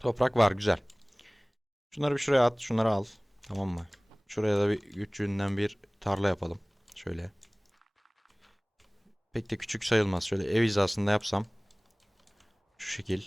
Toprak var güzel. Şunları bir şuraya at. Şunları al. Tamam mı? Şuraya da bir güç yönünden bir tarla yapalım. Şöyle. Pek de küçük sayılmaz. Şöyle ev hizasında yapsam. Şu şekil.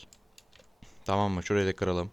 Tamam mı? Şurayı da kıralım.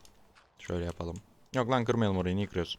Şöyle yapalım. Yok lan kırmayalım orayı. Niye kırıyoruz?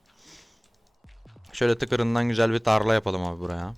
Şöyle tıkırından güzel bir tarla yapalım abi buraya.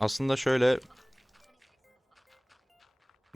Aslında şöyle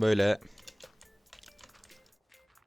böyle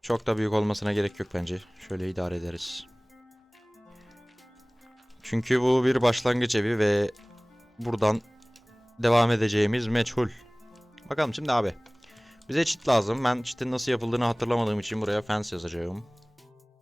çok da büyük olmasına gerek yok bence. Şöyle idare ederiz. Çünkü bu bir başlangıç evi ve buradan devam edeceğimiz meçhul. Bakalım şimdi abi. Bize çit lazım. Ben çitin nasıl yapıldığını hatırlamadığım için buraya fence yazacağım.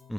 Hı.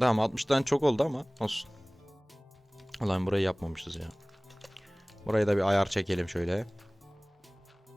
Tamam 60'tan çok oldu ama olsun. Ulan burayı yapmamışız ya. Burayı da bir ayar çekelim şöyle.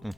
Hı.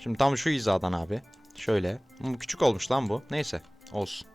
Şimdi tam şu hizadan abi. Şöyle. Hı, küçük olmuş lan bu. Neyse. Olsun.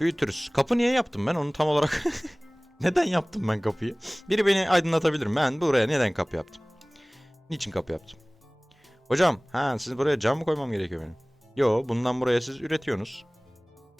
Büyütürüz. Kapı niye yaptım ben onu tam olarak... neden yaptım ben kapıyı? Biri beni aydınlatabilir mi? Ben buraya neden kapı yaptım? Niçin kapı yaptım? Hocam, ha siz buraya cam mı koymam gerekiyor benim? Yo, bundan buraya siz üretiyorsunuz.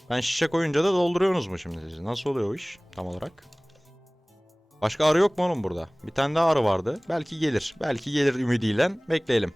Ben şişe koyunca da dolduruyorsunuz mu şimdi siz? Nasıl oluyor o iş tam olarak? Başka arı yok mu oğlum burada? Bir tane daha arı vardı. Belki gelir. Belki gelir ümidiyle. Bekleyelim.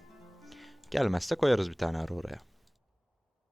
Gelmezse koyarız bir tane arı oraya.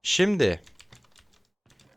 Şimdi.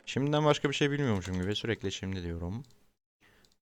Şimdiden başka bir şey bilmiyormuşum gibi. Sürekli şimdi diyorum.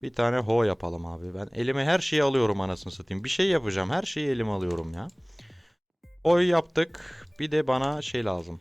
Bir tane ho yapalım abi. Ben elime her şeyi alıyorum anasını satayım. Bir şey yapacağım. Her şeyi elime alıyorum ya. Oy yaptık. Bir de bana şey lazım.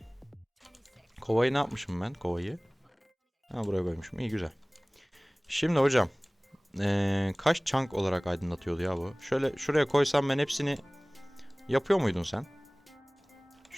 Kovayı ne yapmışım ben? Kovayı. Ha buraya koymuşum. İyi güzel. Şimdi hocam. Ee, kaç chunk olarak aydınlatıyordu ya bu? Şöyle şuraya koysam ben hepsini yapıyor muydun sen?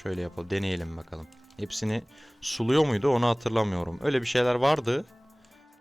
Şöyle yapalım. Deneyelim bakalım. Hepsini suluyor muydu onu hatırlamıyorum. Öyle bir şeyler vardı.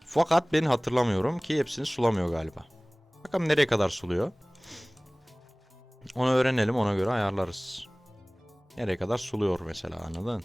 Fakat ben hatırlamıyorum ki hepsini sulamıyor galiba. Bakalım nereye kadar suluyor. Onu öğrenelim ona göre ayarlarız. Nereye kadar suluyor mesela anladın?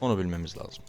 Onu bilmemiz lazım.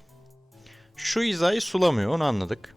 Şu hizayı sulamıyor onu anladık.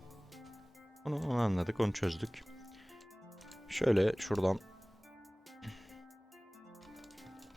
Onu, onu anladık onu çözdük. Şöyle şuradan.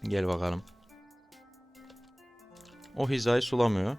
Gel bakalım. O hizayı sulamıyor.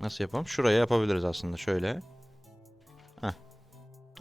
Nasıl yapalım? Şuraya yapabiliriz aslında şöyle. Heh.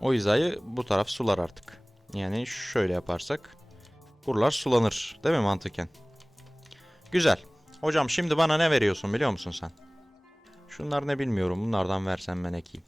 O hizayı bu taraf sular artık. Yani şöyle yaparsak. Buralar sulanır. Değil mi mantıken? Güzel. Hocam şimdi bana ne veriyorsun biliyor musun sen? Şunlar ne bilmiyorum. Bunlardan versen ben ekeyim.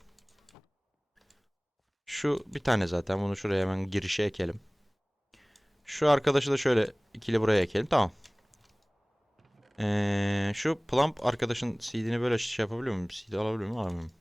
Şu bir tane zaten. Bunu şuraya hemen girişe ekelim. Şu arkadaşı da şöyle ikili buraya ekelim. Tamam. Ee, şu plump arkadaşın seed'ini böyle şey yapabiliyor muyum? Seed alabiliyor muyum? Alamıyorum.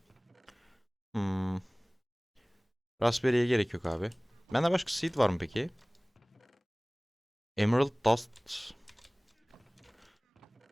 Hmm. Raspberry'e gerek yok abi. Bende başka seed var mı peki? Emerald Dust.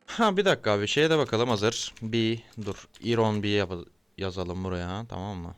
Ha bir dakika abi şeye de bakalım hazır. Bir dur. Iron yap- yazalım buraya tamam mı?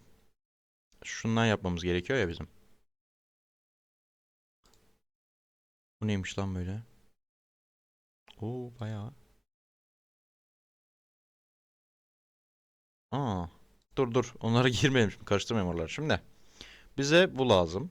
Şundan yapmamız gerekiyor ya bizim. Bu neymiş lan böyle? Oo bayağı. Aa. Dur dur. Onlara girmeyelim şimdi. Karıştırmayayım oraları. Şimdi. Bize bu lazım.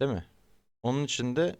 Değil mi? Onun için de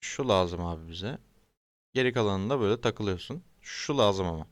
şu lazım abi bize. Geri kalanında böyle takılıyorsun. Şu lazım ama.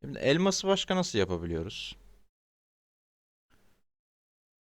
Şimdi elması başka nasıl yapabiliyoruz?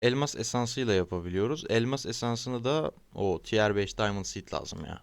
Elmas esansıyla yapabiliyoruz. Elmas esansını da o tier 5 diamond seed lazım ya.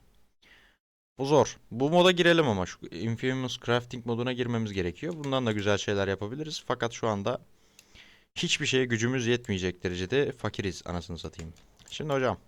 Bu zor. Bu moda girelim ama şu Infamous Crafting moduna girmemiz gerekiyor. Bundan da güzel şeyler yapabiliriz. Fakat şu anda hiçbir şeye gücümüz yetmeyecek derecede fakiriz anasını satayım. Şimdi hocam.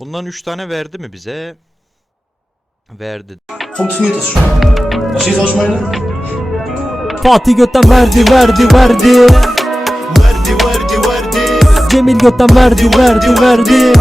Bundan 3 tane verdi mi bize? Verdi. Funktioniert das schon? Was ich meine? Fatih götten verdi verdi Verdi, verdi, verdi. Cemil götten verdi verdi verdi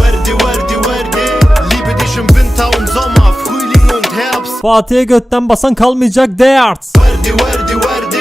Verdi, verdi, verdi. Liebe dich im Winter und Sommer, Frühling und Herbst. Fatih'e götten basan kalmayacak dert Verdi, verdi, verdi.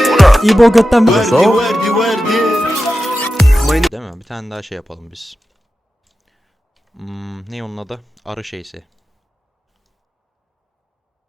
İbo götten Verdi, verdi, verdi. Değil mi? Bir tane daha şey yapalım biz. Hmm, ne onun adı? Arı şeysi.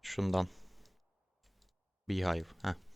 Şundan. Beehive. Heh.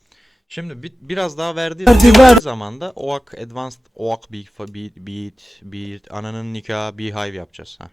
Şimdi bir, biraz daha verdiği Verdi, ver. zaman da OAK Advanced OAK Beat, Beat, Beat, Beat, ananın nikahı Beehive yapacağız. Ha.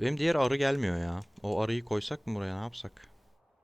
Benim diğer arı gelmiyor ya. O arıyı koysak mı buraya ne yapsak?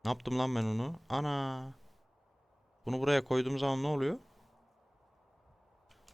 Ne yaptım lan ben onu? Ana. Bunu buraya koyduğum zaman ne oluyor?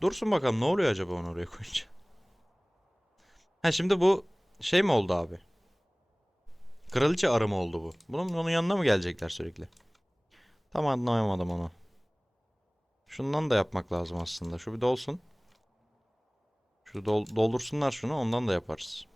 Dursun bakalım ne oluyor acaba onu oraya koyunca. Ha şimdi bu şey mi oldu abi? Kraliçe arı mı oldu bu? Bunun onun yanına mı gelecekler sürekli? Tam anlayamadım onu. Şundan da yapmak lazım aslında. Şu bir dolsun. Şu dol- doldursunlar şunu ondan da yaparız.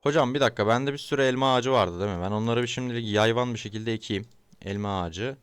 Hocam bir dakika bende bir sürü elma ağacı vardı değil mi? Ben onları bir şimdilik yayvan bir şekilde ekeyim. Elma ağacı,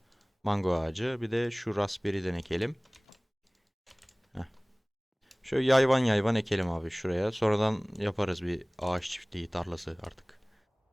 mango ağacı, bir de şu raspberry'den ekelim. Heh. Şöyle yayvan yayvan ekelim abi şuraya. Sonradan yaparız bir ağaç çiftliği tarlası artık.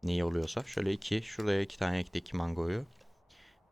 Neyi oluyorsa. Şöyle iki, şuraya iki tane ektik mangoyu.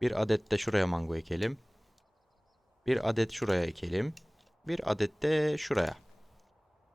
Bir adet de şuraya mango ekelim. Bir adet şuraya ekelim. Bir adet de şuraya.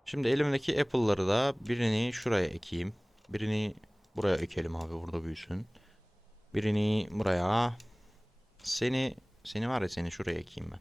Şimdi elimdeki apple'ları da birini şuraya ekeyim. Birini buraya ekelim abi burada büyüsün. Birini buraya. Seni seni var ya seni şuraya ekeyim ben.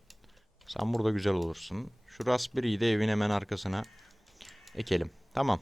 Sen burada güzel olursun. Şu raspberry'yi de evin hemen arkasına ekelim. Tamam.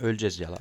Öleceğiz ya.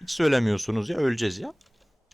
Hiç söylemiyorsunuz ya öleceğiz ya.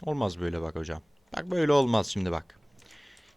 Olmaz böyle bak hocam. Bak böyle olmaz şimdi bak.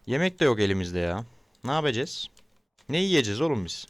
Yemek de yok elimizde ya. Ne yapacağız? Ne yiyeceğiz oğlum biz?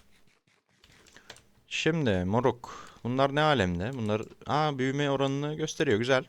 Şimdi moruk. Bunlar ne alemde? Bunlar aa büyüme oranını gösteriyor. Güzel.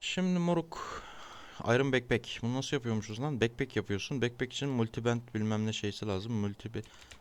Şimdi moruk. Iron backpack. Bunu nasıl yapıyormuşuz lan? Backpack yapıyorsun. Backpack için multiband bilmem ne şeysi lazım. Multi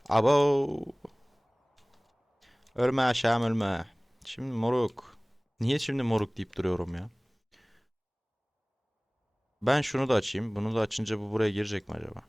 Abo. Ölme aşağım ölme. Şimdi moruk. Niye şimdi moruk deyip duruyorum ya? Ben şunu da açayım. Bunu da açınca bu buraya girecek mi acaba?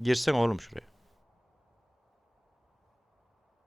Girsen oğlum şuraya.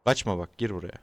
Kaçma bak gir buraya.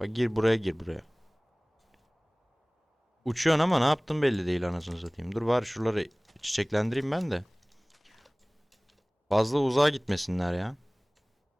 Bak gir buraya gir buraya. Uçuyorsun ama ne yaptın belli değil anasını satayım. Dur bari şuraları çiçeklendireyim ben de. Fazla uzağa gitmesinler ya.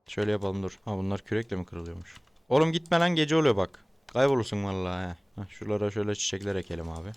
Şöyle yapalım dur. Ha bunlar kürekle mi kırılıyormuş? Oğlum gitme lan gece oluyor bak. Kaybolursun vallahi he. Heh, şuralara şöyle çiçekler ekelim abi.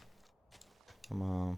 Tamam.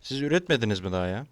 Siz üretmediniz mi daha ya?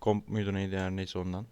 Komp muydu neydi her neyse ondan.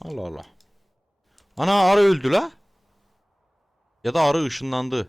Allah Allah. Ana arı öldü la. Ya da arı ışınlandı.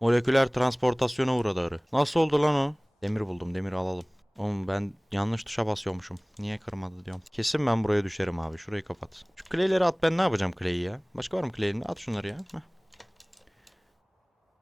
Moleküler transportasyona uğradı arı. Nasıl oldu lan o? Demir buldum demir alalım. Oğlum ben yanlış tuşa basıyormuşum. Niye kırmadı diyorum. Kesin ben buraya düşerim abi. Şurayı kapat. Şu clay'leri at ben ne yapacağım clay'i ya? Başka var mı clay'in? At şunları ya. Heh.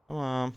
Tamam.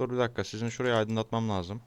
Dur bir dakika. Sizin şurayı aydınlatmam lazım.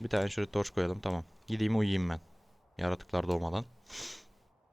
Bir tane şöyle torç koyalım. Tamam. Gideyim uyuyayım ben. Yaratıklar doğmadan.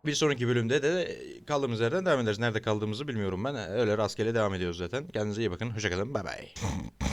Bir sonraki bölümde de kaldığımız yerden devam ederiz. Nerede kaldığımızı bilmiyorum ben. Öyle rastgele devam ediyoruz zaten. Kendinize iyi bakın. Hoşçakalın. Bay bay.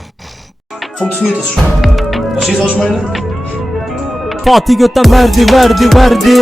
funktioniert das schon. Verstehst du, was ich meine? Fatih götten verdi verdi verdi.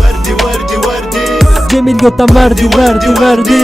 Verdi verdi verdi. Cemil götten verdi verdi verdi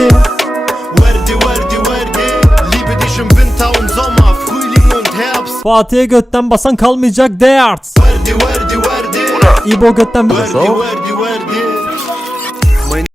Verdi verdi. verdi. Liebe dich im Winter und Sommer Frühling und Herbst Fatih'e götten basan kalmayacak Derts Verdi verdi verdi. İbo götten verdi verdi verdi.